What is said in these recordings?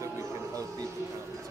So we can hold people accountable.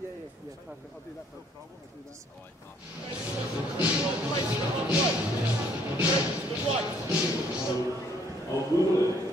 Yeah, yeah, yeah, I'll do that. I'll do that.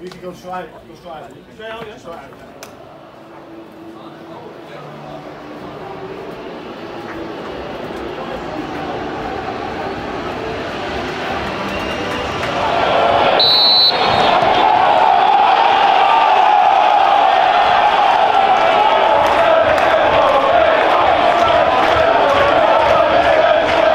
You can go straight, go straight. Straight out, yeah. Straight out.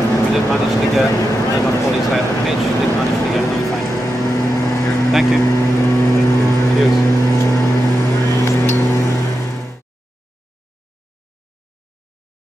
We did manage to get enough bodies out of the pitch, manage to get. Thank you.